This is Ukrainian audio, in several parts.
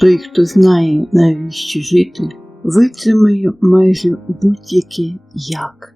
Той, хто знає, навіщо жити, витримає майже будь-яке як.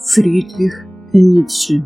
Фрідріх Ніцше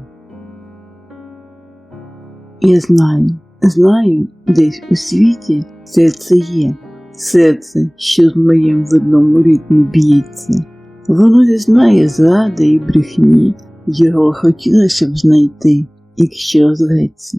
Я знаю, знаю, десь у світі серце є, серце, що з моїм в одному ритмі б'ється. Воно не знає зради і брехні, його хотілося б знайти, якщо зветься.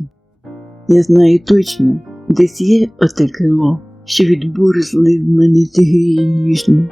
Я знаю точно, десь є оте крило, що від бур злив мене зігріє ніжно.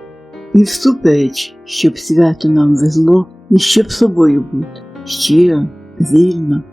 І всупереч, щоб свято нам везло, і щоб собою бути щиро, вільно.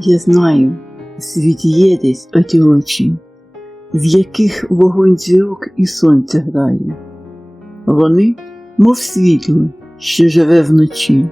Я знаю, в світі є десь оті очі, в яких вогонь зірок і сонце грає. Вони, мов світло, що живе вночі.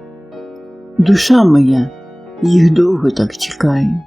Душа моя їх довго так чекає.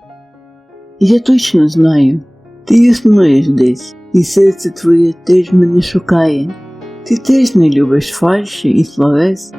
Я точно знаю, ти існуєш десь, і серце твоє теж мене шукає. Ти теж не любиш фальші і словес.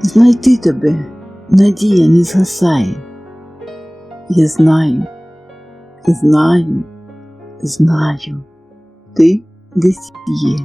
Знайти тебе надія не згасає. Я знаю, знаю, знаю, ти десь є.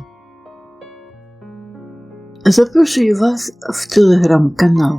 Запрошую вас в телеграм-канал,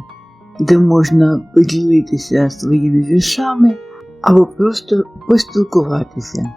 де можна поділитися своїми віршами або просто поспілкуватися.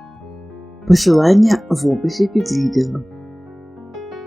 Посилання в описі під відео.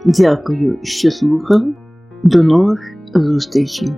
Дякую, що слухали. До нових зустрічей!